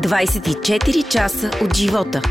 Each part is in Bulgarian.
24 часа от живота.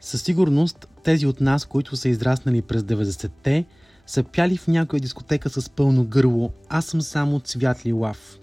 Със сигурност тези от нас, които са израснали през 90-те, са пяли в някоя дискотека с пълно гърло «Аз съм само цвят ли лав».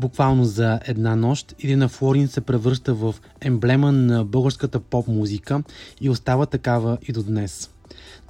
Буквално за една нощ Ирина Флорин се превръща в емблема на българската поп-музика и остава такава и до днес.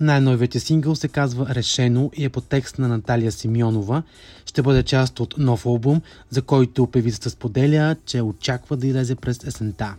Най-новият сингъл се казва Решено и е по текст на Наталия Симеонова. Ще бъде част от нов албум, за който певицата споделя, че очаква да излезе през есента.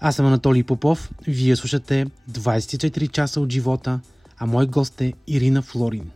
Аз съм Анатолий Попов, вие слушате 24 часа от живота, а мой гост е Ирина Флорин.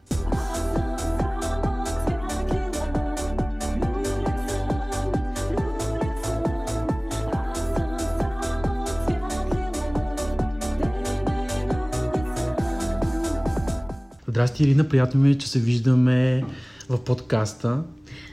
Здрасти, Ирина. Приятно ми е, че се виждаме в подкаста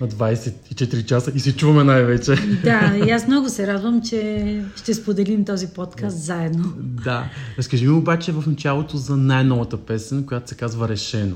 на 24 часа и се чуваме най-вече. Да, и аз много се радвам, че ще споделим този подкаст заедно. Да. Разкажи ми обаче в началото за най-новата песен, която се казва Решено.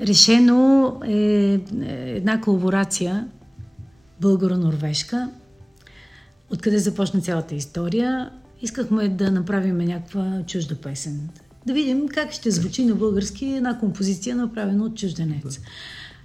Решено е една колаборация българо-норвежка. Откъде започна цялата история? Искахме да направим някаква чужда песен. Да видим как ще звучи на български една композиция, направена от чужденец.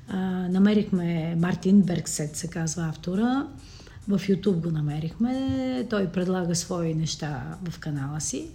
А, намерихме Мартин Бергсет, се казва автора. В YouTube го намерихме. Той предлага свои неща в канала си.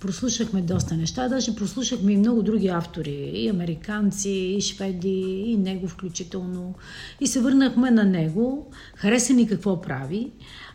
Прослушахме доста неща, даже прослушахме и много други автори, и американци, и шведи, и него включително. И се върнахме на него, хареса ни какво прави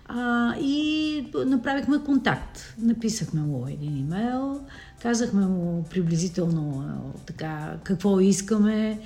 а, и направихме контакт. Написахме му един имейл, казахме му приблизително така какво искаме,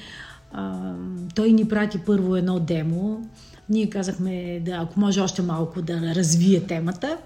а, той ни прати първо едно демо. Ние казахме, да, ако може още малко да развие темата.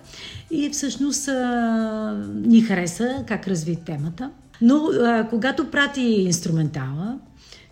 И всъщност а, ни хареса как разви темата. Но а, когато прати инструментала,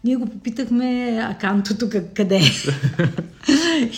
ние го попитахме, а кантото къде е?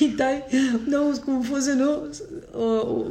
и той много сконфузено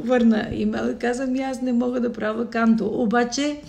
върна имейл и каза ми, аз не мога да правя канто. Обаче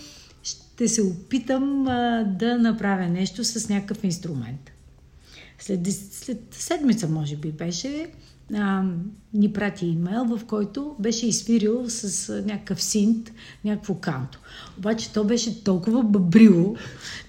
ще се опитам а, да направя нещо с някакъв инструмент. След, след седмица, може би, беше, а, ни прати имейл, в който беше изфирил с а, някакъв синт, някакво канто. Обаче то беше толкова бъбрило,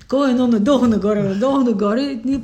такова едно надолу, нагоре, надолу, нагоре, ние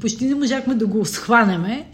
почти не можахме да го схванеме.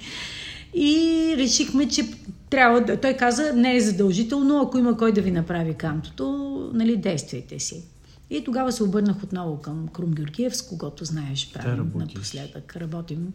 И решихме, че трябва да... Той каза, не е задължително, ако има кой да ви направи кантото, нали, действайте си. И тогава се обърнах отново към Крум Георгиев, с когото знаеш правим напоследък. Работим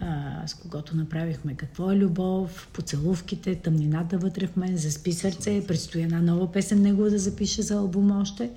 а, с когото направихме Какво е любов, поцелувките, тъмнината вътре в мен, Заспи сърце, предстои една нова песен него да запише за албум още.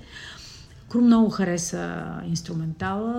Крум много хареса инструментала.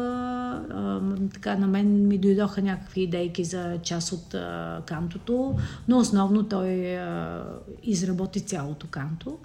А, така на мен ми дойдоха някакви идейки за част от а, кантото, но основно той а, изработи цялото канто.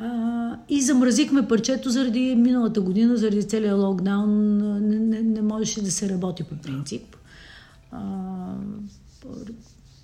А, и замразихме парчето заради миналата година, заради целият локдаун. Не, не, не можеше да се работи по принцип. А,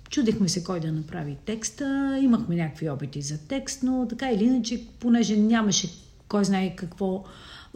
чудихме се кой да направи текста. Имахме някакви опити за текст, но така или иначе, понеже нямаше кой знае какво,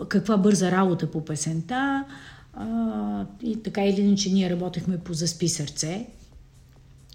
каква бърза работа по песента, а, и така или иначе ние работехме по Заспи сърце,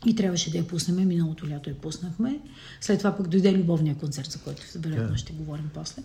и трябваше да я пуснем. Миналото лято я пуснахме. След това пък дойде любовния концерт, за който вероятно ще говорим после.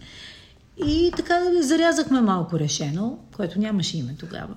И така зарязахме малко решено, което нямаше име тогава.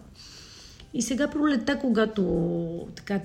И сега пролетта, когато така,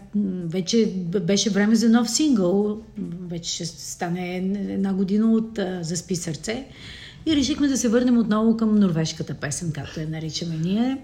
вече беше време за нов сингъл, вече ще стане една година от Заспи сърце, и решихме да се върнем отново към норвежката песен, както я наричаме ние.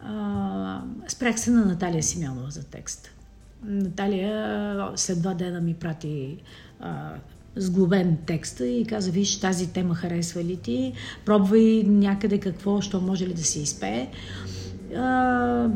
А, спрях се на Наталия Симеонова за текста. Наталия след два дена ми прати а, сглобен текста и каза, виж, тази тема харесва ли ти, пробвай някъде какво, що може ли да се изпее. А,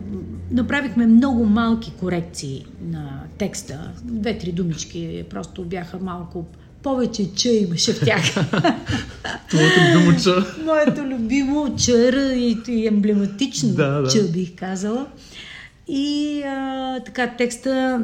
направихме много малки корекции на текста, две-три думички, просто бяха малко повече ча имаше в тях. Твоето любимо ча. Моето любимо чър и, и емблематично да, да. ча, бих казала. И а, така текста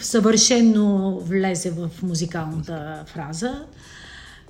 съвършенно влезе в музикалната фраза.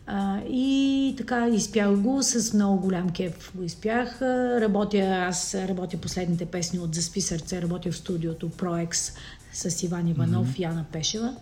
А, и така изпях го с много голям кеф го изпях. Работя, аз работя последните песни от Заспи сърце, работя в студиото ProEx с Иван Иванов mm-hmm. и Яна Пешева.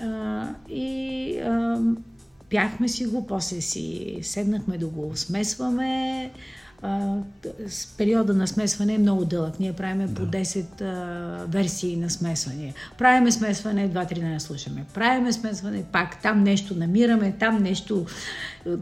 А, и а, пяхме си го, после си седнахме да го смесваме. А, с периода на смесване е много дълъг. Ние правиме да. по 10 а, версии на смесване. Правиме смесване, 2-3 дена слушаме. Правиме смесване, пак там нещо намираме, там нещо,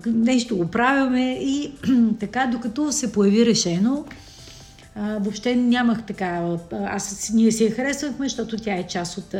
нещо го правяме и така, докато се появи решено, а, въобще нямах така. Аз, ние си я харесвахме, защото тя е част от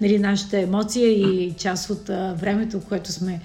нали, нашата емоция и част от времето, което сме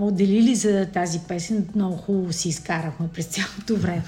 отделили за тази песен. Много хубаво си изкарахме през цялото време.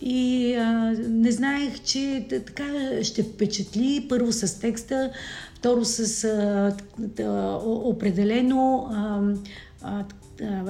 И а, не знаех, че така ще впечатли първо с текста, второ с а, определено а, а,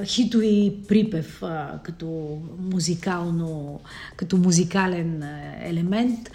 хитови припев като музикално, като музикален елемент.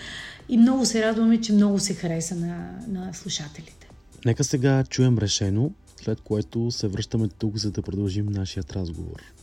И много се радваме, че много се хареса на, на слушателите. Нека сега чуем решено, след което се връщаме тук, за да продължим нашият разговор.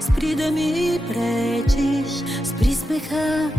Спри да ми пречиш, спри смеха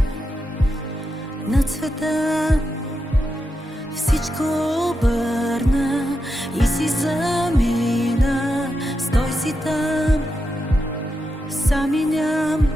на цвета. Всичко обърна и си замина, стой си там, сами ням,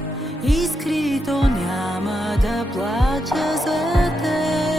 искрито няма да плача за теб.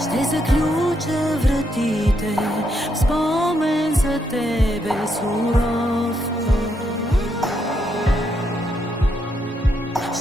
Ще заключа вратите, спомен за тебе суров.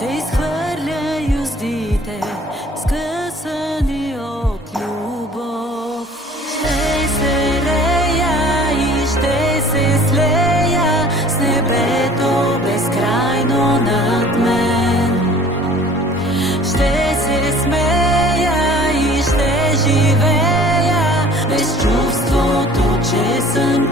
Ще изхвърля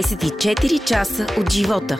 24 часа от живота.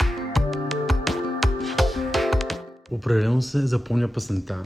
Определено се запомня песента.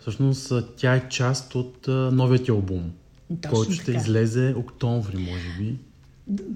Всъщност тя е част от новият албум, Точно който ще така. излезе октомври, може би.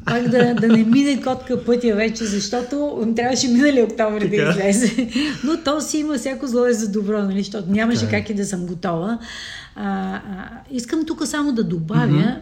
Пак да, да не мине котка пътя вече, защото трябваше минали октомври да излезе. Но то си има всяко зло е за добро, нали? защото нямаше Така е. как и да съм готова. А, а, искам тук само да добавя,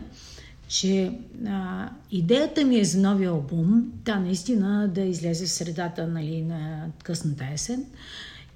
че а, идеята ми е за новия албум, да, наистина да излезе в средата нали, на късната есен.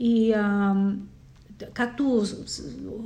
И а, както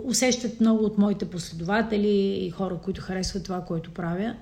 усещат много от моите последователи и хора, които харесват това, което правя,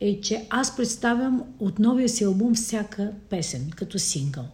е, че аз представям от новия си албум всяка песен, като сингъл.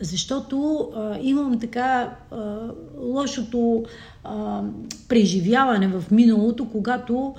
Защото а, имам така а, лошото а, преживяване в миналото, когато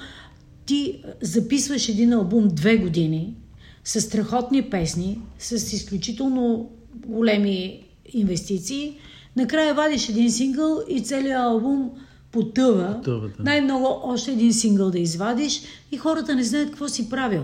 ти записваш един албум две години с страхотни песни, с изключително големи инвестиции, накрая вадиш един сингъл и целият албум потъва. Потъва, да. Най-много още един сингъл да извадиш и хората не знаят какво си правил.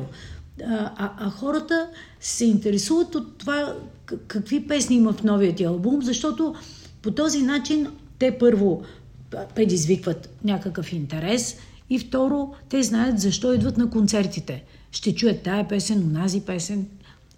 А, а, а хората се интересуват от това какви песни има в новия ти албум, защото по този начин те първо предизвикват някакъв интерес и второ, те знаят защо идват на концертите. Ще чуят тая песен, онази песен.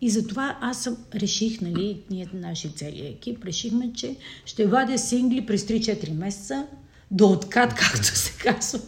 И затова аз съм, реших, нали, ние, наши целият екип, решихме, че ще вадя сингли през 3-4 месеца до откат, както се казва,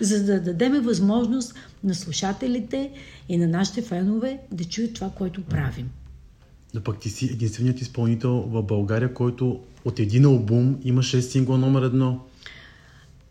за да дадеме възможност на слушателите и на нашите фенове да чуят това, което правим. Но пък ти си единственият изпълнител в България, който от един албум има 6 сингла номер едно.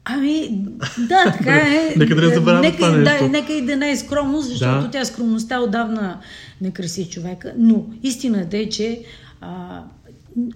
Ами, да, така е. Нека да не забравяме нека, това да, нещо. нека и да не е скромно, защото Да. тя скромността отдавна не краси човека. Но истината е, че а,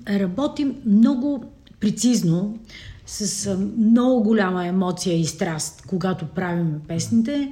работим много прецизно, с а, много голяма емоция и страст, когато правим песните.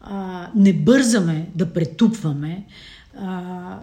А, не бързаме да претупваме. А,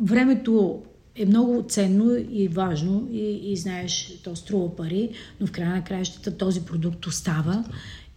времето е много ценно и важно и, и знаеш, то струва пари, но в края на краищата този продукт остава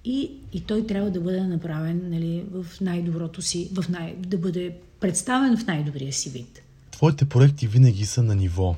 и, и той трябва да бъде направен нали, в най-доброто си, в най, да бъде представен в най-добрия си вид. Твоите проекти винаги са на ниво.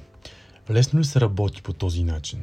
Лесно ли се работи по този начин?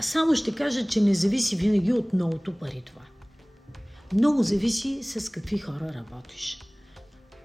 Само ще кажа, че не зависи винаги от многото пари това. Много зависи с какви хора работиш.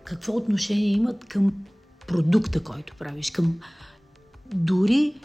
Какво отношение имат към продукта, който правиш. Към... Дори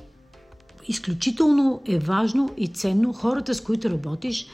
изключително е важно и ценно хората, с които работиш,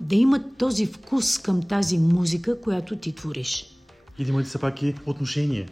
да имат този вкус към тази музика, която ти твориш. И да имате все пак и отношение.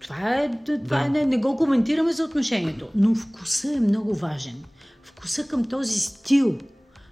Това е, това Да. е не, не го коментираме за отношението, но вкуса е много важен. Вкуса към този стил,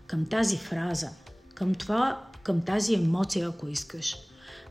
към тази фраза, към това, към тази емоция, ако искаш.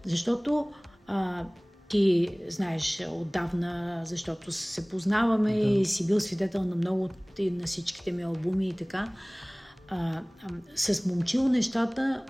Защото а, ти знаеш отдавна, защото се познаваме да. и си бил свидетел на много и на всичките ми албуми и така. А, а, с момчил нещата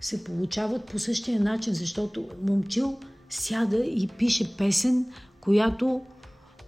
се получават по същия начин, защото момчил сяда и пише песен, която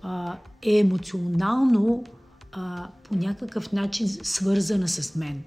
а, е емоционално а, по някакъв начин свързана с мен.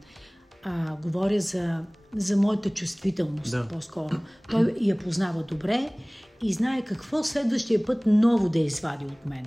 А, говоря за, за моята чувствителност да. по-скоро. Той я познава добре и знае какво следващия път ново да извади от мен.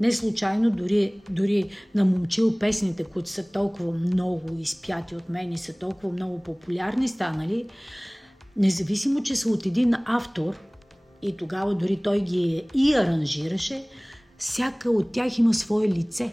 Не случайно, дори, дори на момчил песните, които са толкова много изпяти от мен и са толкова много популярни станали, независимо, че са от един автор, и тогава дори той ги и аранжираше, всяка от тях има свое лице.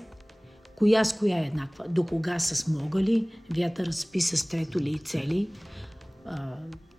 Коя с коя е еднаква? До кога са смогали? Вятър спи с трето лице ли?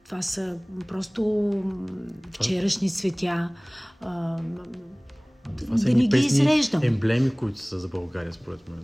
Това са просто вчерашни цветя. А, Това са да не ги изреждам. емблеми, които са за България, според мен.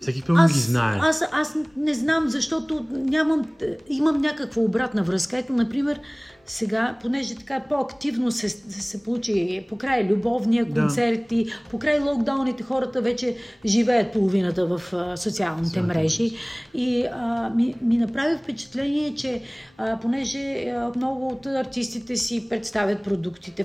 Всеки пълно ги знае. Аз, аз не знам, защото нямам, имам някаква обратна връзка. Ето, например, сега, понеже така по-активно се, се получи покрай любовния концерти, покрай локдауните, хората вече живеят половината в а, социалните мрежи. И а, ми, ми направи впечатление, че а, понеже а, много от артистите си представят продуктите,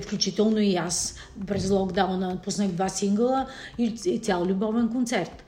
включително и аз през локдауна пуснах два сингъла и, и цял любовен концерт.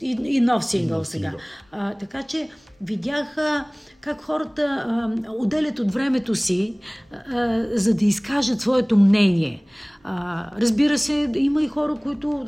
И, и нов сингъл сега. А, така че видях а, как хората а, отделят от времето си, а, за да изкажат своето мнение. А, разбира се, има и хора, които.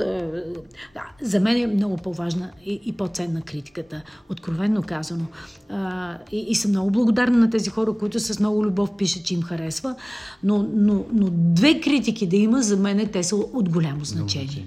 А, за мен е много по-важна и, и по-ценна критиката, откровенно казано. А, и, и съм много благодарна на тези хора, които с много любов пишат, че им харесва. Но, но, но две критики да има, за мен те са от голямо значение.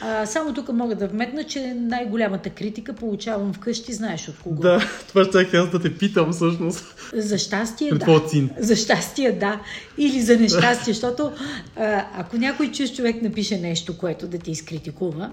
А, само тук мога да вметна, че най-голямата критика получавам вкъщи, знаеш от кого. Да, това ще аз да те питам всъщност. За щастие, да. За щастие, да. Или за нещастие, защото а, ако някой чуж човек напише нещо, което да ти изкритикува,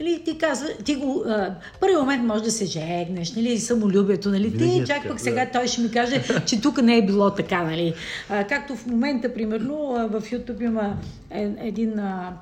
нали, ти казва, ти го, а, първи момент може да се жегнеш, нали, самолюбието, нали, ти е чак пък сега той ще ми каже, че тук не е било така, нали. А, както в момента, примерно, в YouTube има е, един а,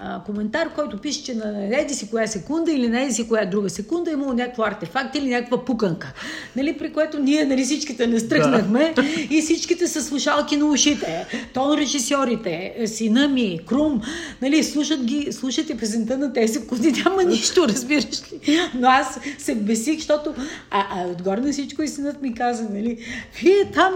а, коментар, който пише, че на еди си коя секунда или на еди си коя друга секунда е имало някакво артефакт или някаква пуканка. Нали, при което ние нали, всичките не стръкнахме и всичките са слушалки на ушите. Тон режисьорите, сина ми, Крум, нали, слушат ги, слушате песента на тези секунди, няма нищо, разбираш ли. Но аз се бесих, защото а, а отгоре на всичко и синът ми каза, нали, вие там,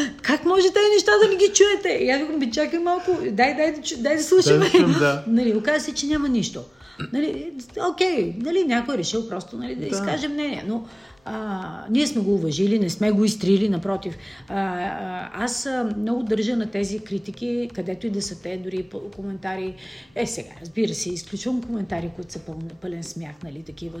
как може тези неща да не ги чуете? И аз викам, бе, чакай малко, дай, дай, да чу- дай да слушаме. Да, да да. Нали, оказа се, че няма нищо. Нали, окей, нали, някой е решил просто нали, да, да. изкаже мнение, но а, ние сме го уважили, не сме го изтрили, напротив. А, а, аз а, много държа на тези критики, където и да са те, дори коментари. Е, сега, разбира се, изключвам коментари, които са пълен, пълен смях, нали, такива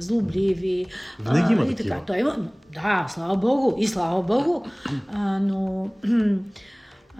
злобливи. Винаги има и такива. така. Той има, да, слава Богу, и слава Богу. А, но,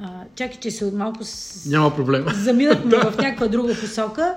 а, чакай, че се малко с... Няма проблем. заминахме в някаква друга посока.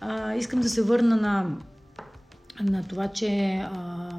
А, искам да се върна на, на това, че а,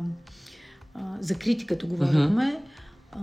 а, за критиката говорихме. А,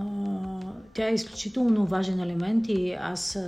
тя е изключително важен елемент и аз,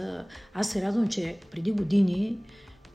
аз се радвам, че преди години,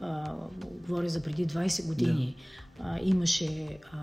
а, говоря за преди 20 години, а, имаше, а,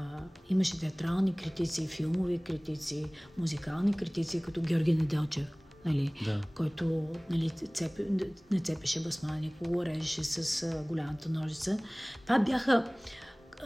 имаше театрални критици, филмови критици, музикални критици, като Георги Неделчев. Нали, Да. който нали, цепи, не цепеше басма, никога го режеше с а, голямата ножица. Това бяха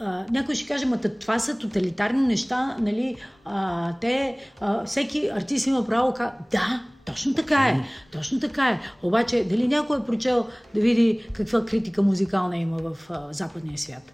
а, някой ще каже, ма това са тоталитарни неща, нали, а, те, а, всеки артист има право, ка... да, точно така е, точно така е. Обаче, дали някой е прочел да види каква критика музикална има в а, западния свят?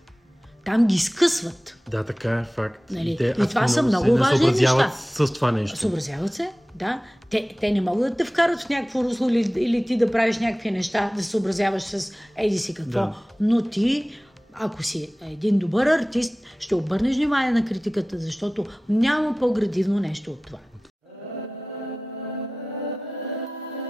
Там ги скъсват. Да, така е факт. Нали, те и това са много важни съобразяват неща. с това нещо. Съобразяват се, да. Те, те не могат да те вкарат в някакво русло или, или ти да правиш някакви неща, да се съобразяваш с еди си какво. Да. Но ти, ако си един добър артист, ще обърнеш внимание на критиката, защото няма по-градивно нещо от това.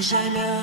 Не жаля.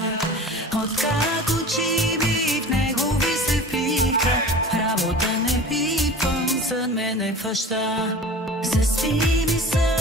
Откак очи би в негови се пика, работа не пипам, сън ме не хваща. Заспи ми сърце,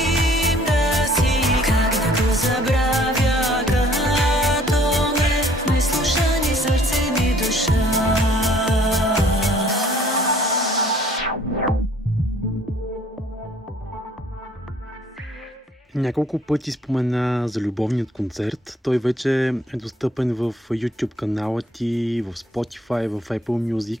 Няколко пъти спомена за любовният концерт. Той вече е достъпен в YouTube канала ти, в Spotify, в Apple Music.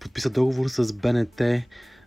Подписа договор с БНТ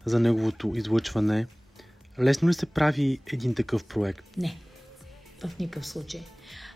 за неговото излъчване. Лесно ли се прави един такъв проект? Не, в никакъв случай.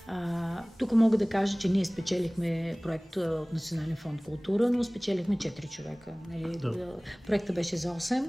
А, тук мога да кажа, че ние спечелихме проект от Национален фонд култура, но спечелихме 4 човека. Нали? Да. Проекта беше за 8,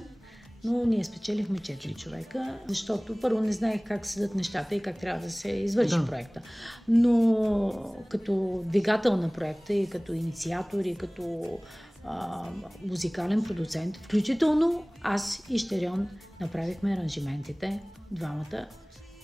но ние спечелихме 4 човека, защото първо не знаех как седат нещата и как трябва да се извърши Да. проекта. Но като двигател на проекта и като инициатор и като а, музикален продуцент, включително аз и Щерион направихме аранжиментите, двамата,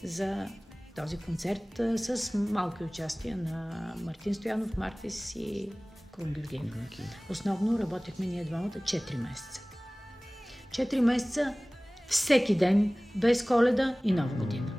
за този концерт с малки участия на Мартин Стоянов, Мартис и Крум Георгиев. Основно работехме ние двамата 4 месеца. 4 месеца всеки ден, без коледа и нова година.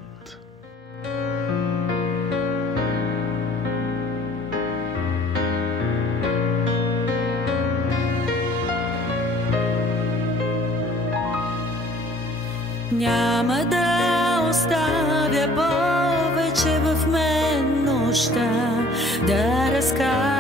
Няма да оставя повече в мен нощта да разказва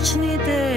вече пясъчните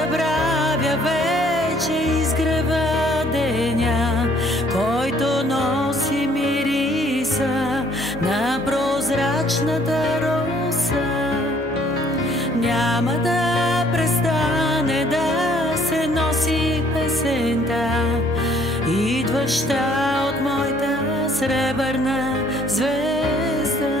сребърна звезда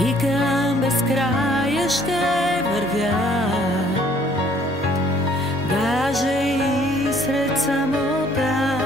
и към безкрая ще вървя. Даже и сред самота,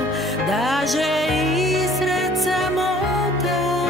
даже и сред самота,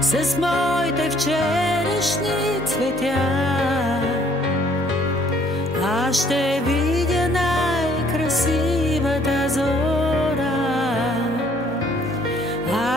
с моите вчерашни цветя. Аз ще видя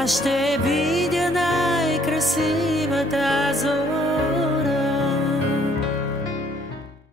Аз ще видя най-красивата зора.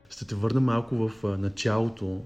Ще те върна малко в началото.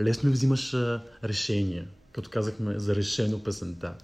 Лесно ли взимаш а, решения, като казахме за решено песента?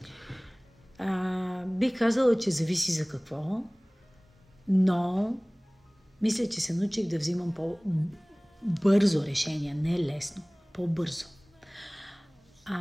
А, бих казала, че зависи за какво, но мисля, че се научих да взимам по-бързо решение, не лесно, по-бързо. А,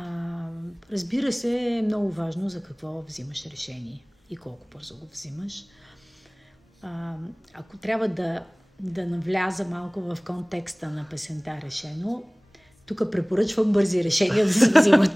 разбира се, е много важно за какво взимаш решение и колко бързо го взимаш. А, ако трябва да, да навляза малко в контекста на песента Решено, тук препоръчвам бързи решения да се взимат.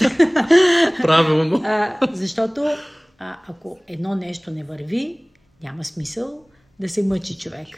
Правилно. А, защото а, ако едно нещо не върви, няма смисъл да се мъчи човек.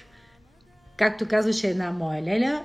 Както казваше една моя леля,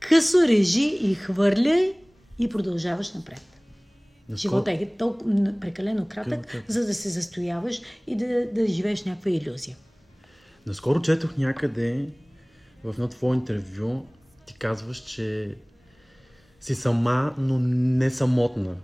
късо режи и хвърляй и продължаваш напред. Наскоро- Живота е толкова прекалено кратък, Кратък. за да се застояваш и да, да живееш някаква иллюзия. Наскоро четох някъде в едно твое интервю, ти казваш, че си сама, но не самотна.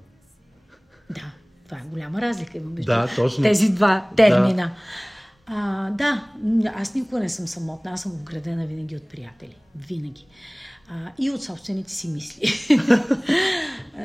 Да, това е голяма разлика има между Да, точно. тези два термина. А, да, аз никога не съм самотна, аз съм оградена винаги от приятели. Винаги. А, и от собствените си мисли.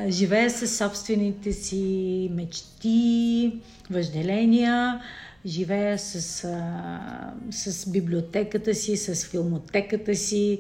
Живея с собствените си мечти, въжделения, живея с, а, с библиотеката си, с филмотеката си,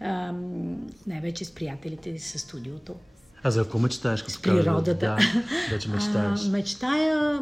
а, най-вече с приятелите, с студиото. А за какво мечтаеш, като С природата. Да, вече мечтаеш. А, мечтая,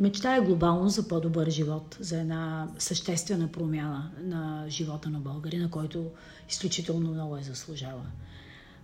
мечтая глобално за по-добър живот, за една съществена промяна на живота на българина, който изключително много е заслужава.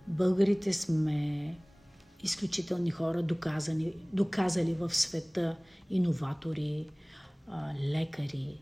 Българите сме изключителни хора, доказани, доказали в света иноватори, лекари,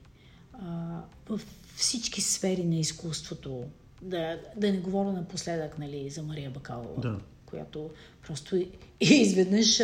в всички сфери на изкуството. Да, да не говоря напоследък нали, за Мария Бакалова, Да. Която просто и- изведнъж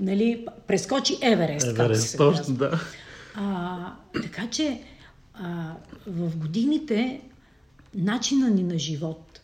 нали, прескочи Еверест. Еверест, точно, да. А, така че а, в годините начина ни на живот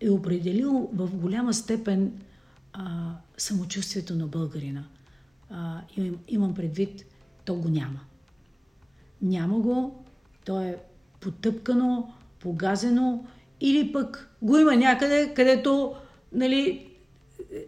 е определил в голяма степен а, самочувствието на българина. А, имам, имам предвид, то го няма. Няма го, то е потъпкано, погазено или пък го има някъде, където нали,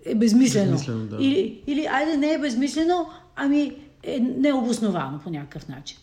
е безмислено. Безмислено, да. Или, или, айде, не е безмислено, ами е необосновано по някакъв начин.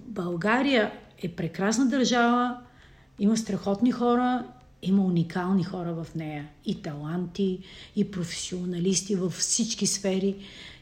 България е прекрасна държава, има страхотни хора, има уникални хора в нея. И таланти, и професионалисти във всички сфери.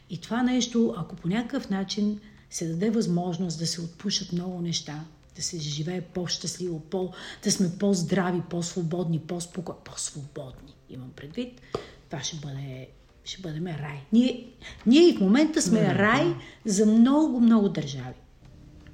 И това нещо, ако по някакъв начин се даде възможност да се отпушат много неща, да се живее по-щастливо, по, да сме по-здрави, по-свободни, по-спокойни, по-свободни, имам предвид, това ще бъде ще бъдем рай. Ние, ние и в момента сме рай за много, много държави.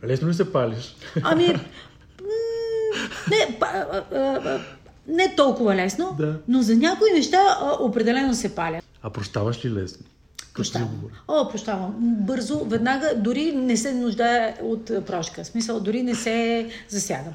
Лесно ли се палиш? Ами, м, не, а, а, а, не толкова лесно, Да. но за някои неща определено се паля. А прощаваш ли лесно? Прощавам. О, прощавам. Бързо, веднага, дори не се нуждае от а, прошка. В смисъл, дори не се засягам.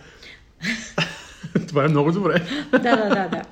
Това е много добре. Да, да, да, да.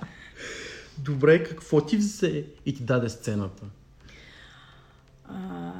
Добре, какво ти взе и ти даде сцената? А,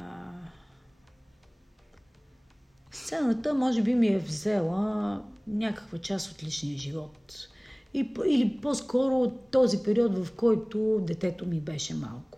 Сцената може би ми е взела някаква част от личния живот. И, или по-скоро този период, в който детето ми беше малко.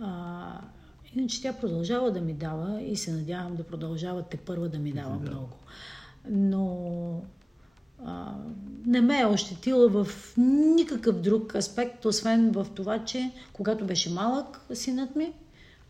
А, иначе тя продължава да ми дава и се надявам да продължава те първа да ми дава много. Но а, не ме е ощетила в никакъв друг аспект, освен в това, че когато беше малък синът ми,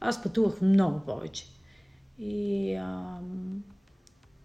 аз пътувах много повече. И а,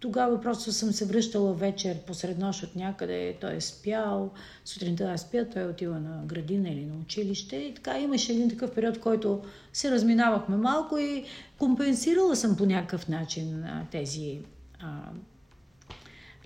тогава просто съм се връщала вечер посред нощ от някъде, той е спял, сутринта аз спя, той отива на градина или на училище и така имаше един такъв период, в който се разминавахме малко и компенсирала съм по някакъв начин а, тези а,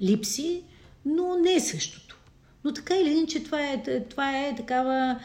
липси, но не е същото. Но така или иначе това е, това е такава,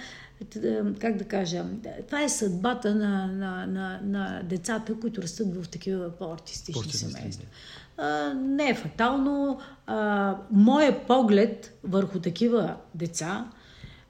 как да кажа, това е съдбата на, на, на, на децата, които растат в такива По-артистични, семейства. Не е фатално. Моя поглед върху такива деца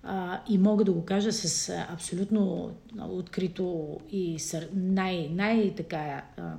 а, и мога да го кажа с абсолютно открито и сър... най, най така а,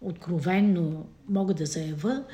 откровенно мога да заявя,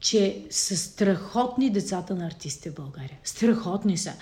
че са страхотни децата на артистите в България. Страхотни са.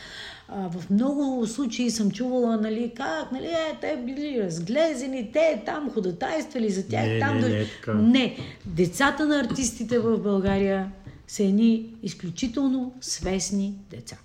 А, в много случаи съм чувала, нали, как, нали, е, те били разглезени, те там ходатайствали за тях. Не, там не, да- не е така. не, децата на артистите в България са едни изключително свестни деца.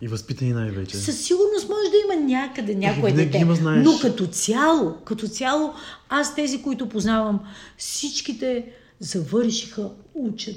И възпитани най-вече. Със сигурност може да има някъде някое Винаги дете. има, знаеш. Но като цяло, като цяло, аз тези, които познавам, всичките завършиха, учат,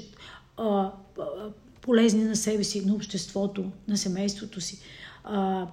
а, а, полезни на себе си, на обществото, на семейството си, а,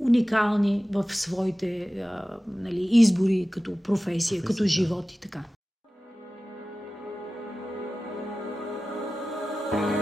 уникални в своите а, нали, избори като професия, като да. живот и така.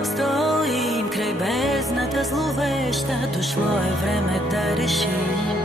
Стоим край бездната зловеща, дошло е време да решим.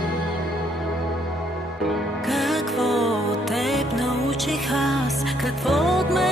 Какво от теб научих аз, какво от мене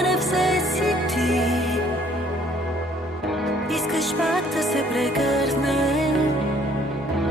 Да се прегърнем,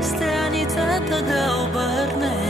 страницата да обърнем,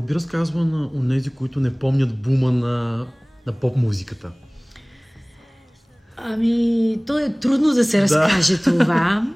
Какво би разказвала на онези, които не помнят бума на, на поп-музиката? Ами, то е трудно да се разкаже това.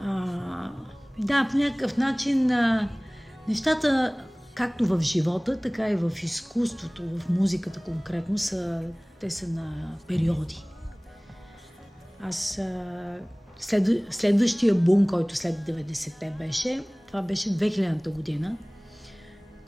А, да, по някакъв начин а, нещата, както в живота, така и в изкуството, в музиката конкретно, са, те са на периоди. Аз а, след, следващия бум, който след 90-те беше, това беше 2000-та година,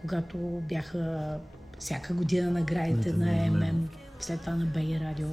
когато бяха всяка година наградите Да, на да, да. ММ, след това на БГ радио.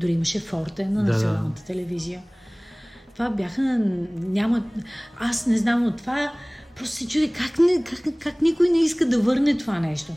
Дори имаше Форте на Да, да. националната телевизия. Това бяха... Няма... Аз не знам, но това... Просто се чуди как, не, как, как никой не иска да върне това нещо.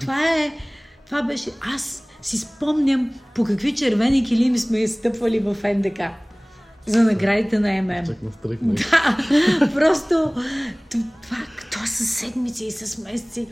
Това е... Това беше... Аз си спомням по какви червени килими сме стъпвали в НДК за наградите на ММ. Чак настръхнах. Да, просто това, това с седмици и с месеци.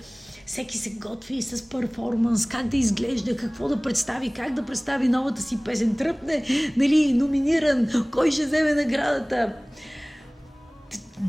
Всеки се готви с перформанс, как да изглежда, какво да представи, как да представи новата си песен. Тръпне, нали, номиниран, кой ще вземе наградата.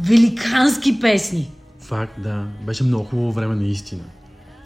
Великански песни. Факт, да. Беше много хубаво време наистина.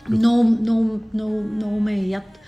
Много, много, много, много ме е яд.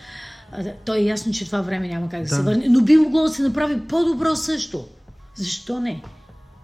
То е ясно, че това време няма как да, Да. се върне, но би могло да се направи по-добро също. Защо не?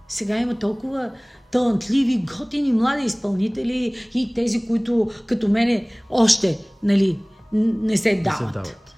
Сега има толкова талантливи, готини, млади изпълнители и тези, които като мене още нали, не се Да дават. се дават.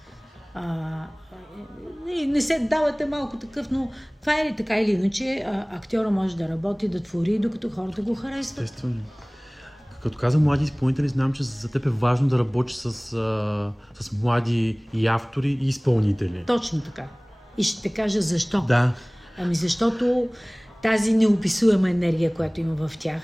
А, не се давате малко такъв, но това е ли така или иначе, актьора може да работи, да твори, докато хората го харесват. Естествено. Като каза млади изпълнители, знам, че за теб е важно да работиш с, а, с млади и автори и изпълнители. Точно така. И ще те кажа защо. Да. Ами защото тази неописуема енергия, която има в тях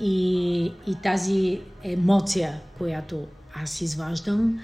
и, и тази емоция, която аз изваждам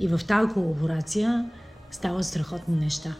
и в тази колаборация стават страхотни неща.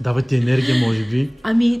Дават ти енергия, може би. Ами,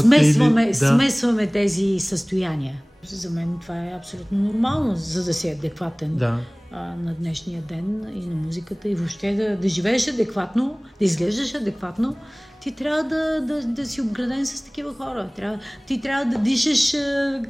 смесваме, или- да. смесваме тези състояния. За мен това е абсолютно нормално, за да си адекватен Да. а, на днешния ден и на музиката и въобще да, да живееш адекватно, да изглеждаш адекватно, ти трябва да, да, да си обграден с такива хора. Трябва, ти трябва да дишаш а,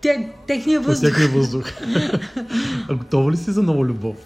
те, техния По въздух. всякакъв въздух. а готова ли си за нова любов?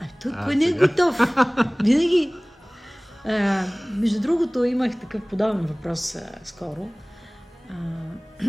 А А, кой не е готов? Винаги. А, между другото, имах такъв подобен въпрос а, скоро. А,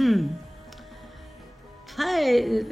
това е. е,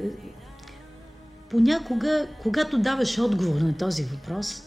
Понякога, когато даваш отговор на този въпрос,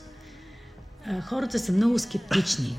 а, хората са много скептични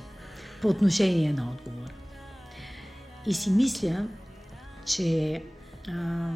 по отношение на отговора. И си мисля, че а,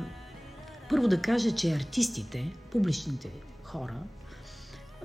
първо да кажа, че артистите, публичните хора,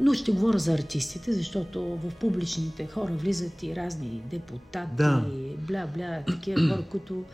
но ще говоря за артистите, защото в публичните хора влизат и разни депутати, Да. бля-бля, такива хора, които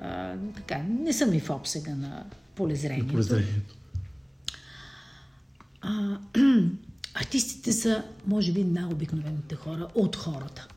а, така, не са ми в обсега на полезрението. Прозрението. А, артистите са, може би, най-обикновените хора от хората.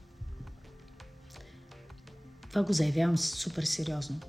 Това го заявявам супер сериозно.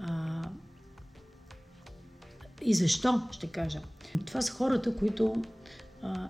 А, и защо, ще кажа. Това са хората, които а,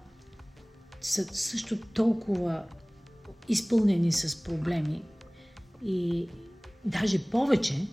са също толкова изпълнени с проблеми и даже повече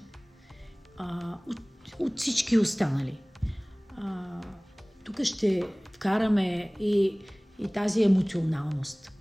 а, от, от всички останали. А, тук ще вкараме и, и тази емоционалност,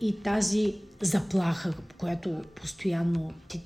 и тази заплаха, която постоянно ти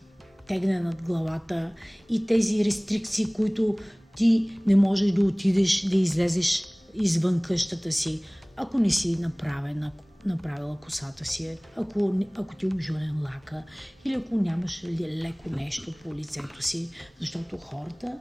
тегне над главата, и тези рестрикции, които ти не можеш да отидеш, да излезеш извън къщата си, ако не си направена, направила косата си, ако, ако ти е ужурен лака, или ако нямаш леко нещо по лицето си, защото хората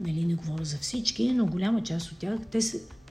нали, не говоря за всички, но голяма част от тях, те,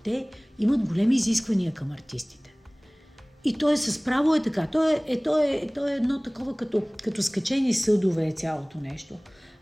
те имат големи изисквания към артистите. И то е с право е така. То е, е, то е, то е едно такова като, като скачени съдове е цялото нещо.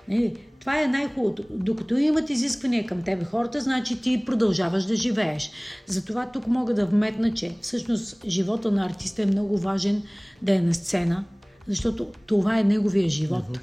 Нали? Това е най-хубавото. Докато имат изисквания към тебе хората, значи ти продължаваш да живееш. Затова тук мога да вметна, че всъщност живота на артиста е много важен да е на сцена, защото това е неговия живот.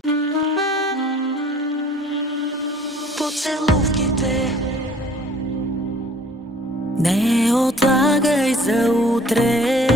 поцелувките. Не отлагай за утре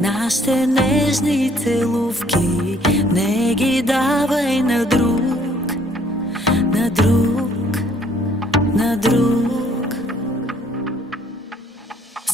нашите нежни целувки. Не ги давай на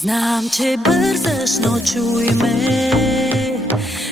Знам, че бързаш, но чуй ме.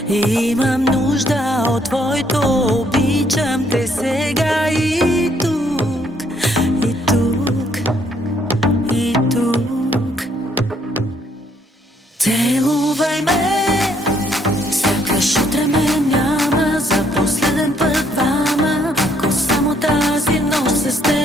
Имам нужда от твоето обичам те сега и тук, и тук, и тук. Целувай ме, сякаш утре ме няма за последен път двама. Ако само тази нощ с тебе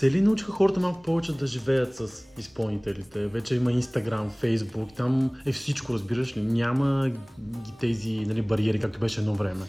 се ли научиха хората малко повече да живеят с изпълнителите? Вече има Инстаграм, Фейсбук, там е всичко, разбираш ли? Няма ги тези нали, бариери, както беше едно време.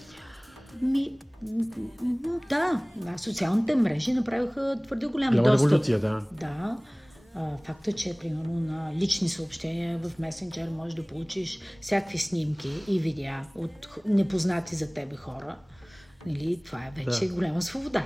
Ми, да, да, социалните мрежи направиха твърде голям Голяма достъп. революция, да. Да. Факта, че примерно на лични съобщения в месенджер можеш да получиш всякакви снимки и видеа от непознати за тебе хора. Нали, това е вече Да. голяма свобода.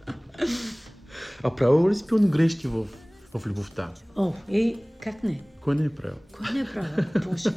А правил ли си пилно грешки в, в любовта? О, и как не? Кой не е правил? Кой не е правил? Боже.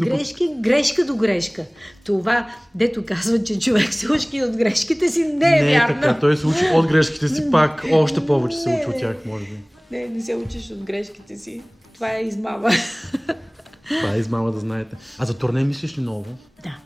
Грешки, грешка до грешка. Това, дето казва, че човек се учи от грешките си, не е не вярно. така. Той се учи от грешките си пак. Още повече се Не, учи от тях, може би. Не, не се учиш от грешките си. Това е измама. Това е измама да знаете. А за турне мислиш ли много? Да.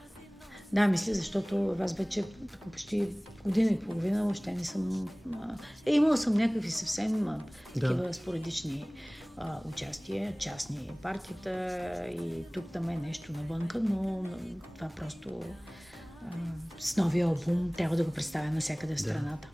Да, мисля, защото аз вече почти година и половина още не съм... Е, имала съм някакви съвсем а, Да. такива споредични а, участия, частни партията и тук там е нещо навънка, но това просто а, с новия албум трябва да го представя навсякъде в страната.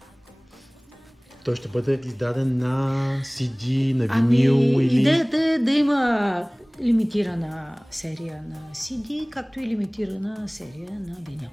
Той ще бъде издаден на CD, на винил Ами, или... идеята е да има лимитирана серия на CD, както и лимитирана серия на винил.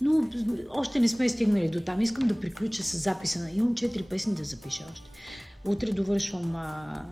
Но още не сме стигнали до там. Искам да приключа с записа на... Имам четири песни да запиша още. Утре довършвам а,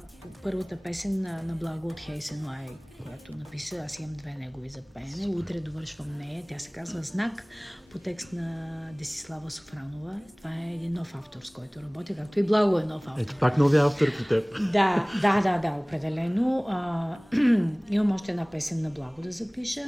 първата песен на, на Благо от Хейсен Лай, която написа. Аз имам две негови за пеене. Утре довършвам нея. Тя се казва Знак по текст на Десислава Софранова. Това е един нов автор, с който работя, както и Благо е нов автор. Ето пак новия автор по теб. Да, да, да, да, определено. А, имам още една песен на Благо да запиша.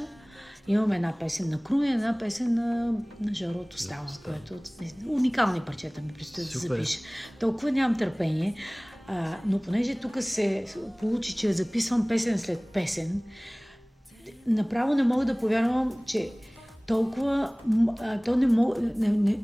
Имам една песен на Крум и една песен на, на Жарото Става, което уникални парчета ми предстои да запиша. Толкова нямам търпение. А, но понеже тук се получи, че записвам песен след песен, направо не мога да повярвам, че толкова, а, то не мога, не, не,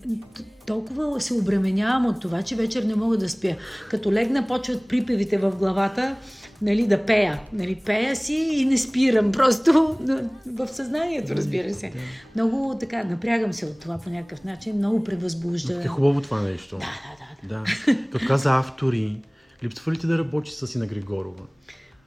толкова се обременявам от това, че вечер не мога да спя. Като легна, почват припевите в главата, нали, да пея. Нали, пея си и не спирам, просто в съзнанието, разбира се. Много така, напрягам се от това по някакъв начин, много превъзбужда. Е хубаво това нещо. Да, да, да. Да. Като каза автори, липсва ли ти да работиш с Ина Григорова?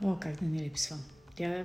О, как да не липсвам. Тя.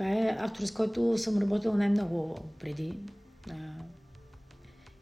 Това е автор, с който съм работила най-много преди.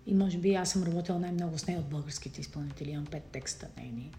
И може би аз съм работила най-много с нея от българските изпълнители. Имам пет текста нейни.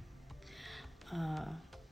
А,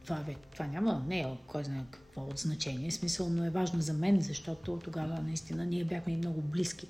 това, бе, това няма, не е кой знае какво от значение, смисъл, но е важно за мен, защото тогава наистина ние бяхме и много близки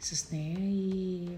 с нея и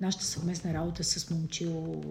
нашата съвместна работа с Момчил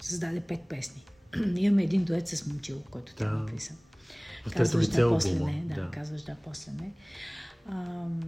създаде пет песни. Имаме един дует с Момчил, който тя Да. В Казваш да, после албума, не. Да, да. казваш да, после не. Ам,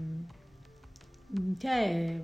тя е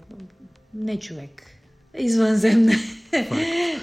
не човек. Извънземна.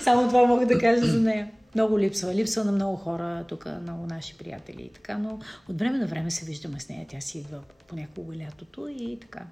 Само това мога да кажа за нея. Много липсва. Липсва на много хора, тук много наши приятели и така, но от време на време се виждаме с нея. Тя си идва понякога лятото и така.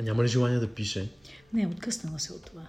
А няма ли желание да пише? Не, откъснала се от това.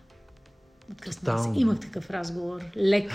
Откъснала се. Тотално. Имах такъв разговор. Лек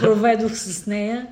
проведох с нея.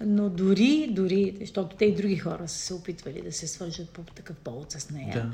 Но дори, дори, защото те и други хора са се опитвали да се свържат по такъв повод с нея. Да.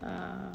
А,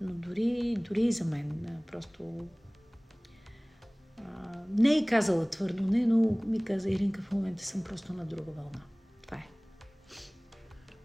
но дори, дори и за мен просто а, не е казала твърдо не, но ми каза Иринка, в момента съм просто на друга вълна. Това е.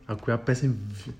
А коя песен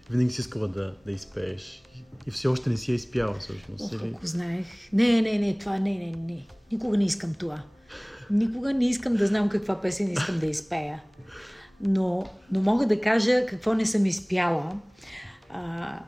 винаги си искала да, да изпееш? И все още не си я изпяла всъщност. Ох, Или... ако знаех. Не, не, не, това не, не, не. Никога не искам това. Никога не искам да знам каква песен искам да изпея. Но, но мога да кажа какво не съм изпяла. А,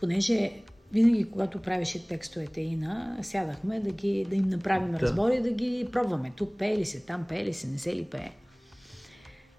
понеже винаги, когато правеше текстовете Ина, сядахме да, ги, да им направим Да. разбори и да ги пробваме. Тук пее ли се, там пее ли се, не се ли пее.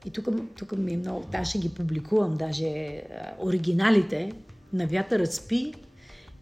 И тук, тук ми е много... Аз ще ги публикувам, даже оригиналите на Вятърът спи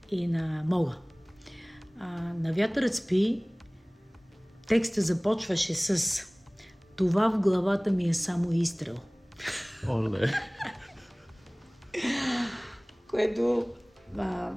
и на Мога. А, на Вятърът спи текста започваше с Това в главата ми е само изстрел. Оле. Което а,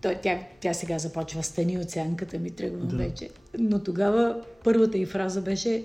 той, тя, тя сега започва стани от сянката ми тръгвам да. вече. Но тогава първата и фраза беше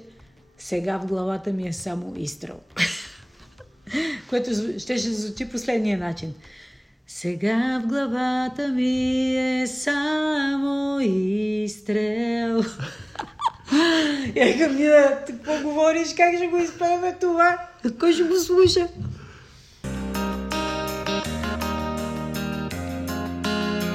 сега в главата ми е само изстрел. Което щеше да звучи последния начин. Сега в главата ми е само изстрел. Я към Нина, ти какво говориш? Как ще го изпеем това? Кой ще го слуша?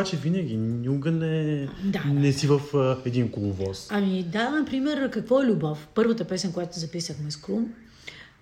Обаче винаги. Никога не, Да. не си в а, един коловоз. Ами да, например, какво е любов? Първата песен, която записахме с Крум,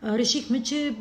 решихме, че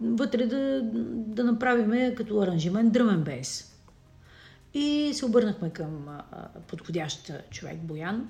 вътре да, да направим като аранжимент дръмен бейс. И се обърнахме към подходящ човек Боян,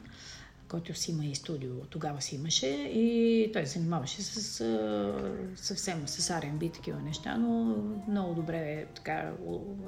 който си има и студио, тогава си имаше и той се занимаваше с а, съвсем с R&B такива неща, но много добре така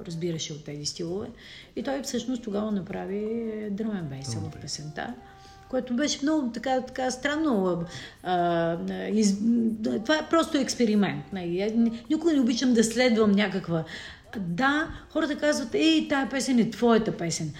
разбираше от тези стилове. И той всъщност тогава направи дръмен бейса в песента което беше много така, така странно. А, из, това е просто експеримент. Никога не обичам да следвам някаква. Да, хората казват, ей, тая песен е твоята песен.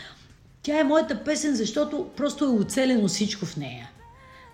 Тя е моята песен, защото просто е оцелено всичко в нея.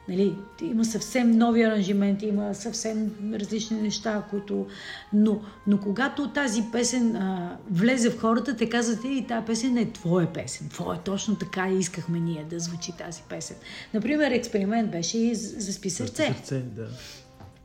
Нали, има съвсем нови аранжименти, има съвсем различни неща, които... Но, но когато тази песен а, влезе в хората, те казват, и тази песен е твоя песен. Твоя, точно така искахме ние да звучи тази песен. Например, експеримент беше и за за Спи сърце. Сърце, да.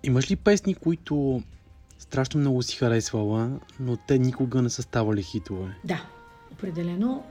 Имаш ли песни, които страшно много си харесвала, но те никога не са ставали хитове? Да, определено.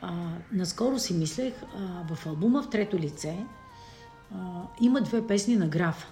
А, наскоро си мислех, а, в албума в трето лице а, има две песни на графа.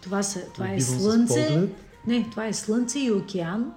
Това, са, това е Слънце. Не, това е Слънце и Океан.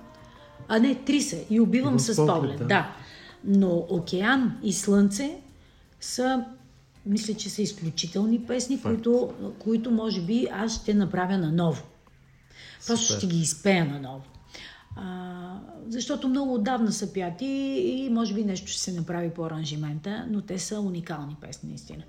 А не, три са. И убивам с, поглед. да. Да. Но Океан и Слънце са, мисля, че са изключителни песни, Факт. които, които може би аз ще направя наново. Просто Супер. ще ги изпея наново. А, защото много отдавна са пяти и може би нещо ще се направи по аранжимента, но те са уникални песни, наистина.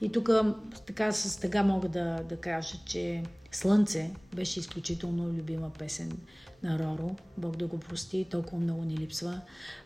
И тук така с тъга мога да, да кажа, че Слънце беше изключително любима песен на Роро. Бог да го прости, толкова много ни липсва.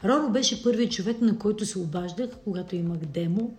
Роро беше първият човек, на който се обаждах, когато имах демо.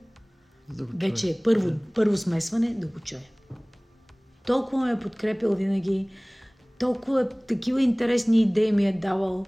Да Вече първо, първо смесване, да го чуя. Толкова ме е подкрепил винаги, толкова такива интересни идеи ми е давал,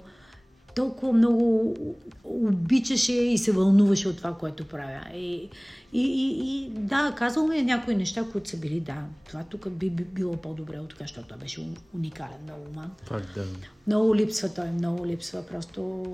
толкова много обичаше и се вълнуваше от това, което правя. И, и, и, и да, казал ми е някои неща, които са били, да, това тук би, би било по-добре от тук, защото той беше уникален, много уман. Факт, да. Много липсва той, много липсва. Просто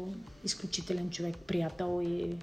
изключителен човек, приятел и,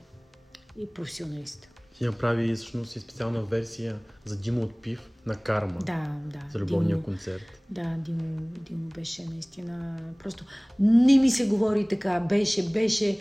и професионалист. Ти направи всъщност и специална версия за Димо от Пив на Карма. Да, да. За любовния Димо- концерт. Да, Димо, Димо беше наистина просто... Не ми се говори така, беше, беше...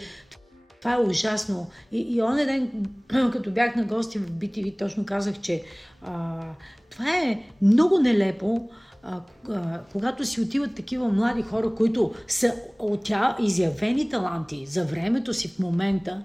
Това е ужасно. И, и оня ден, като бях на гости в BTV, точно казах, че а, това е много нелепо, а, а, когато си отиват такива млади хора, които са от тя изявени таланти за времето си в момента,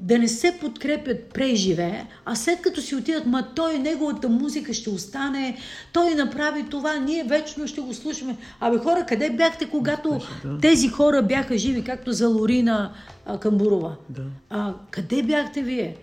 да не се подкрепят преживе, а след като си отидат, ма той, неговата музика ще остане, той направи това, ние вечно ще го слушаме. Абе хора, къде бяхте, когато да. тези хора бяха живи, както за Лорина а, Камбурова? Да. А, къде бяхте вие?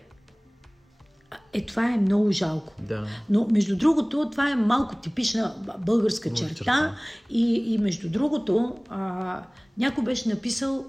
Е, това е много жалко. Да. Но, между другото, това е малко типична Българска черта. черта. И, и между другото, а, някой беше написал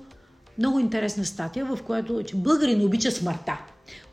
много интересна статия, в която, че българин обича смъртта.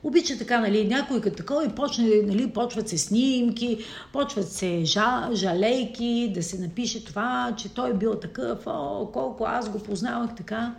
Обича така, нали, някой като такова и почне, нали, почват се снимки, почват се жа, жалейки, да се напише това, че той е бил такъв, о, колко аз го познавах така.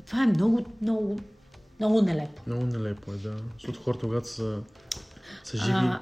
И това е много, много, много нелепо. Много нелепо е, да. Защото хората, когато са, са живи, А,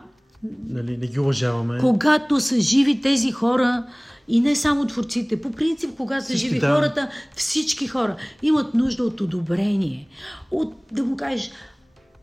нали, не ги уважаваме. Когато са живи тези хора, и не само творците, по принцип, когато са живи да. хората, всички хора имат нужда от одобрение. От да му кажеш,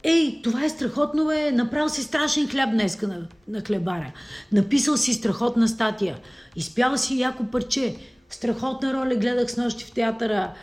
ей, това е страхотно, бе, направил си страшен хляб днеска на, на хлебаря. Написал си страхотна статия. Изпял си яко парче. Страхотна роля гледах с нощи в театъра.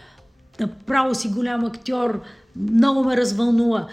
Направо си голям актьор. Много ме развълнува.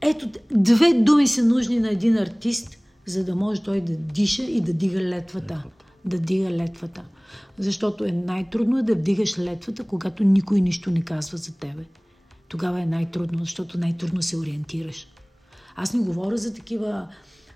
Ето, две думи са нужни на един артист, за да може той да диша и да дига летвата. Да дига летвата. Защото е най-трудно е да вдигаш летвата, когато никой нищо не казва за тебе. Тогава е най-трудно, защото най-трудно се ориентираш. Аз не говоря за такива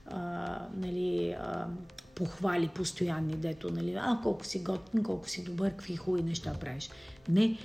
а, нали, а, похвали постоянни, дето, нали, а, колко си готин, колко си добър, какви хубави неща правиш. Не,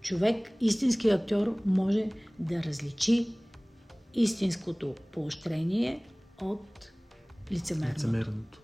човек, истински актьор, може да различи истинското поощрение от лицемерното. Лицемерното.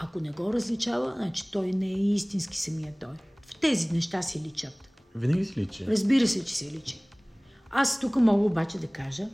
Ако не го различава, значи той не е истински самия той. В тези неща си личат. Винаги си личи. Разбира се, че се личи. Аз тук мога обаче да кажа,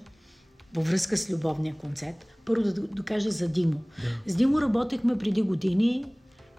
във връзка с любовния концерт, първо да докажа за Димо. Да. С Димо работехме преди години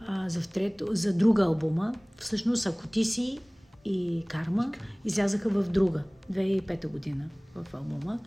а, за, втрето, за друга албума. Всъщност, ако ти си и Карма излязаха в друга, 2005 година в албума.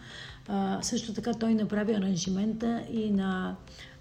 А, също така той направи аранжимента и на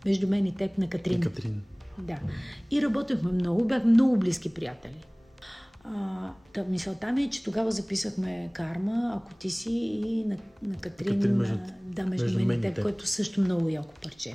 Между мен и теб на Катрин. Катрин. Да. И работехме много, бяхме много близки приятели. А, та, мисълта ми е, че тогава записахме Карма, ако ти си и на, на Катрин, Катрин между- да, между, между мен и теб, теб. което също много яко парче.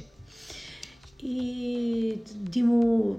И Димо,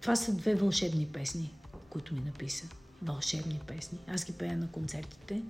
това са две вълшебни песни, които ми написа. Вълшебни песни. Аз ги пея на концертите.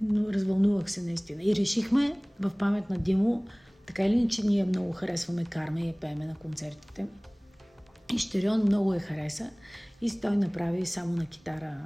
Но развълнувах се наистина. И решихме в памет на Димо, така или иначе ние много харесваме Карма и я пееме на концертите. И Щерион много я хареса и той направи само на китара.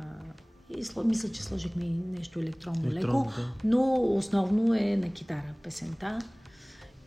И сло- мисля, че сложихме и нещо електронно, Електронно, леко, да. но основно е на китара песента.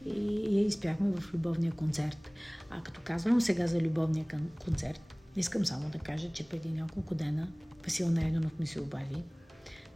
И я изпяхме в любовния концерт. А като казвам сега за любовния кон- концерт, искам само да кажа, че преди няколко дена Васил Найденов ми се обади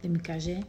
да ми каже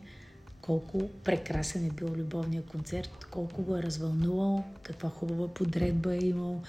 колко прекрасен е бил любовния концерт, колко го е развълнувал, каква хубава подредба е имал,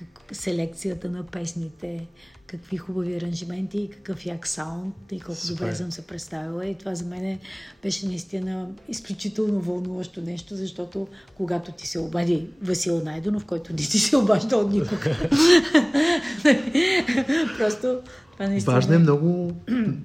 как, селекцията на песните, какви хубави аранжименти и какъв як саунд и колко Супер. добре съм се представила. И това за мен беше наистина изключително вълнуващо нещо, защото когато ти се обади Васил Найденов, който не ти се обаждал никога. Просто това наистина... Важна е много,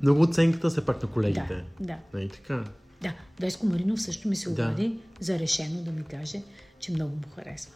много оценката все пак на колегите. Да, да. Нали така? Да, Деско Маринов също ми се Да. обади за решено да ми каже, че много му харесва.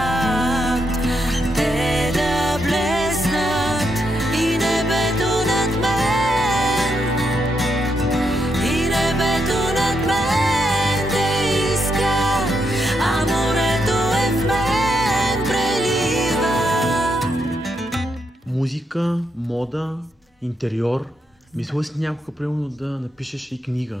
Мода, интериор. Мисля си някога, примерно, да напишеш и книга.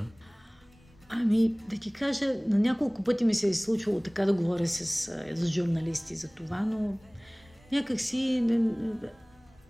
Ами, да ти кажа, на няколко пъти ми се е случвало така да говоря с, с журналисти за това, но някак си не,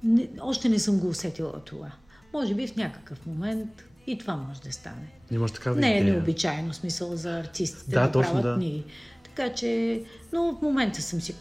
не, още не съм го усетила това. Може би в някакъв момент и това може да стане. Имаш такава Не е необичайно смисъл за артистите Да, да, точно, правят да. книги. Така че, но в момента съм си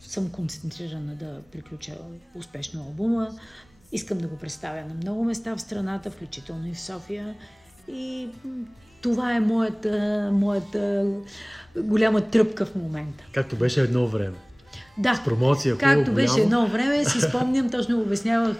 съм концентрирана да приключа успешно албума. Искам да го представя на много места в страната, включително и в София. И това е моята, моята голяма тръпка в момента. Както беше едно време. Да, С промоция, както беше голямо. едно време, си спомням, точно обяснявах,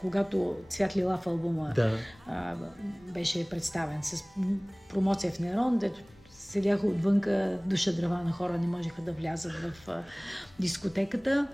когато Цвят Лила в албума Да. а, беше представен с промоция в Нерон, дето седяха отвънка душа дрова на хора, не можеха да влязат в а, дискотеката.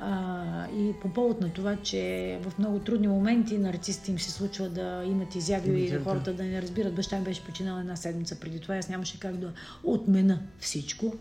А, и по повод на това, че в много трудни моменти на артистите им се случва да имат изяви и Да, хората да не разбират. Баща ми беше починал една седмица преди това, аз нямаше как да отмена всичко.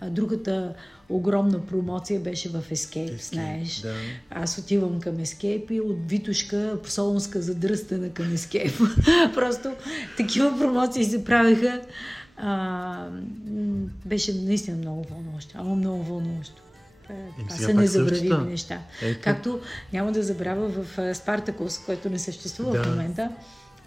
А, другата огромна промоция беше в Escape, Escape, знаеш. да. Аз отивам към Escape и от Витушка Солунска задръстена към Escape. Просто такива промоции се правиха. А, беше наистина много вълнуващо. Ама много вълнуващо. Това Еми, това са незабравими същата. неща. Ето. Както няма да забравя в а, Спартакус, който не съществува Да. в момента,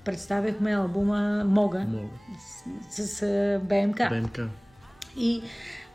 представяхме албума Мога Мога. с, с а, БМК. БМК. И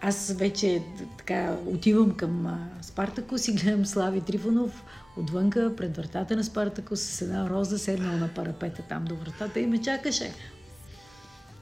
аз вече така отивам към Спартакус и гледам Слави Трифонов отвънка пред вратата на Спартакус с една роза седнал на парапета там до вратата и ме чакаше.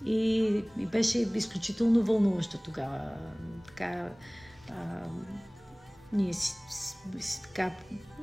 И, и беше изключително вълнуващо тогава. Така, а, ние си, си, така,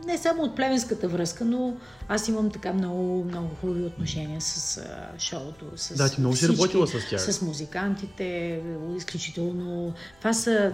не само от племенската връзка, но аз имам така много, много хубави отношения с а, шоуто. С Да, ти много си работила с тях. С музикантите, изключително. Това са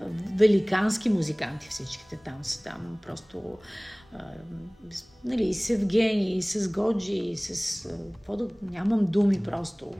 а, великански музиканти всичките там са там. Просто а, нали, и с Евгений, и с Годжи, и с... а, да, нямам думи просто.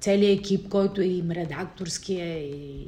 Целият екип, който е им редакторския и,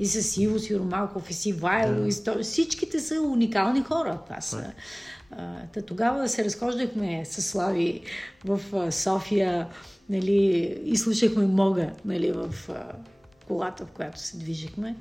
и с Иво Сиромалков, и с Ивайло, Да. и с то- всичките са уникални хора. Това са. А, Та тогава се разхождахме с Слави в София нали, и слушахме Мога нали, в колата, в която се движихме.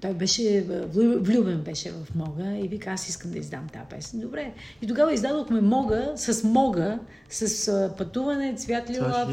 Той беше, влю- влюбен беше в Мога и вика, аз искам да издам тази песен. Добре. И тогава издадохме Мога с Мога, с пътуване, цвят лилав,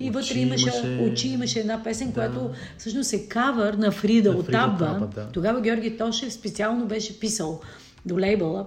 и вътре имаше, имаше. очи имаше една песен, Да. която всъщност е кавър на Фрида На от Абба. Да. Тогава Георги Тошев специално беше писал до лейбъла,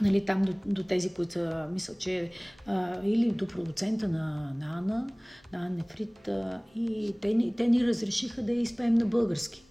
нали, там до, до тези, които са, мисля, че а, или до продуцента на, на Ана, на Анне Фрид, а, и те, те ни разрешиха да я изпеем на български.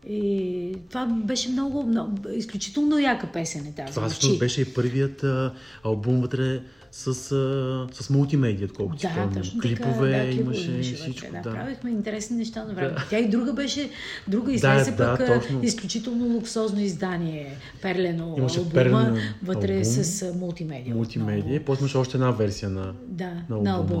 И това беше много, много изключително яка песен е тази. Това всъщност беше и първият а, албум вътре с, а, с мултимедия, отколкото си Да, спомням. точно Клипове така, да, имаше, и всичко. вътре, да. да. Правихме интересни неща на време. Тя и друга беше, друга излезе да, пък а, точно. изключително луксозно издание, перлено Имаше албума, перлено вътре албум, с мултимедия. Мултимедия. И после имаше още една версия на... Да, на на албума,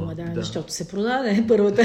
албума, да, да. защото се продаде първата.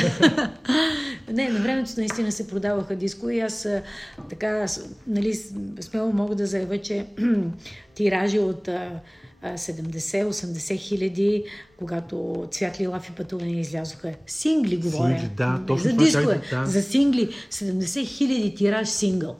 Не, на времето наистина се продаваха диско и аз така, нали, смело мога да заявя, че тиражи от а, а, 70-80 хиляди, когато Цвят Лилав и пътуване излязоха. Сингли, говоря. Сингли, да, точно За дискове, да. за сингли. 70 хиляди тираж сингъл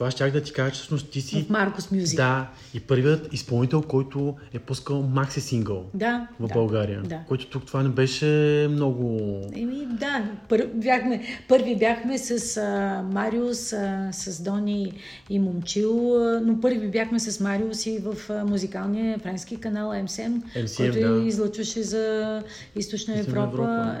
Това щях да ти кажа, че всъщност ти си... в Маркос Мюзик. Да, и първият изпълнител, който е пускал макси сингъл да в да, България. Да. Който тук това не беше много... Еми, да, пър, бяхме, първи бяхме с а, Мариус, а, с Дони и Момчил, а, но първи бяхме с Мариус и в а, музикалния френски канал MCM, MCM, който да. излъчваше за Източна Източна Европа. Европа.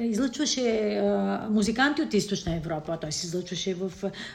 Е, Излъчваше а, музиканти от Източна Европа. Той се излъчваше в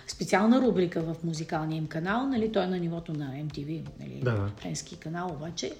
специална рубрика в музикалния им канал. Нали? Той е на нивото на MTV, нали? Да, да. френски канал обаче.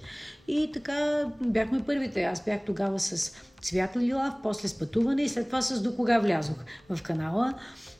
И така бяхме първите. Аз бях тогава с Цвят Лилав, после с пътуване и след това с До кога влязох в канала.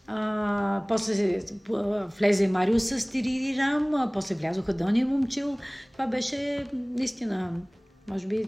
А, после влезе Мариус с Тирирам, а, после влязоха Дони Момчил. Това беше наистина, може би,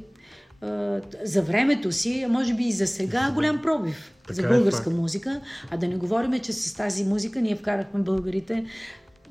за времето си, а може би и за сега, голям пробив Така за е, българска факт. музика. А да не говорим, че с тази музика ние вкарахме българите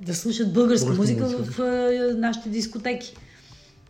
да слушат българска, Българска музика, музика. в а, нашите дискотеки.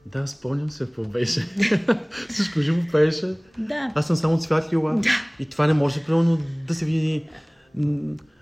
Да, спомням се какво беше. Всичко живо пееше. Да. Аз съм само цвят лила. И това не може примерно да се види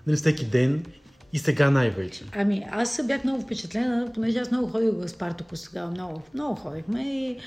нали, всеки ден и сега най-вече. Ами, аз бях много впечатлена, понеже аз много ходих в Спартакус тогава, много, много ходихме и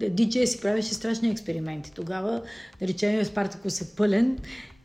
диджей си правеше страшни експерименти. Тогава, да речем, Спартакус е пълен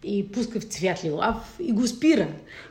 и пуска в цвятли лав и го спира.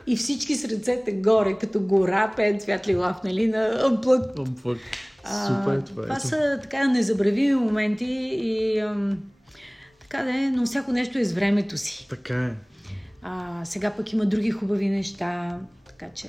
И всички с ръцете горе, като гора, пеят цвятли лав, нали, на Unplugged. Unplugged. Супер, това е. Това са така незабравими моменти и ам, така да е, но всяко нещо е с времето си. Така е. А, сега пък има други хубави неща, така че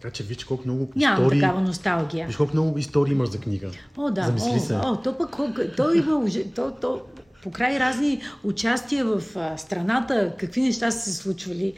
Така че виж колко много нямам истории... такава носталгия. Виж колко много истории имаш за книга. О, да. Замисли о, се. О, то пък, то има, то, то, покрай разни участия в а, страната, какви неща са се случвали,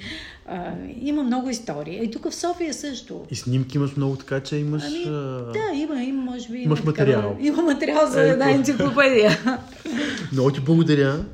а, има много истории. И тук в София също. И снимки имаш много, така че имаш... Ами, да, има, има, може би. Имаш има такава- материал. Има материал за Ето. една енциклопедия. Много ти благодаря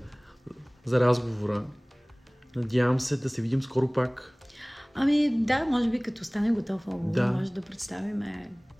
за разговора. Надявам се да се видим скоро пак. Ами да, може би като стане готов албум, Да. може да представим.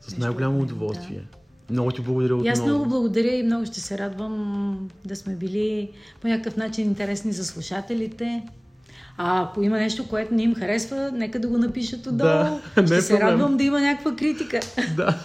С най-голямо удоволствие. Много ти благодаря И отново. аз много благодаря и много ще се радвам да сме били по някакъв начин интересни за слушателите. А ако има нещо, което не им харесва, нека да го напишат отдолу. Да, не ще е се проблем. радвам да има някаква критика. Да.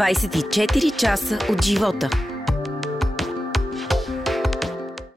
24 часа от живота.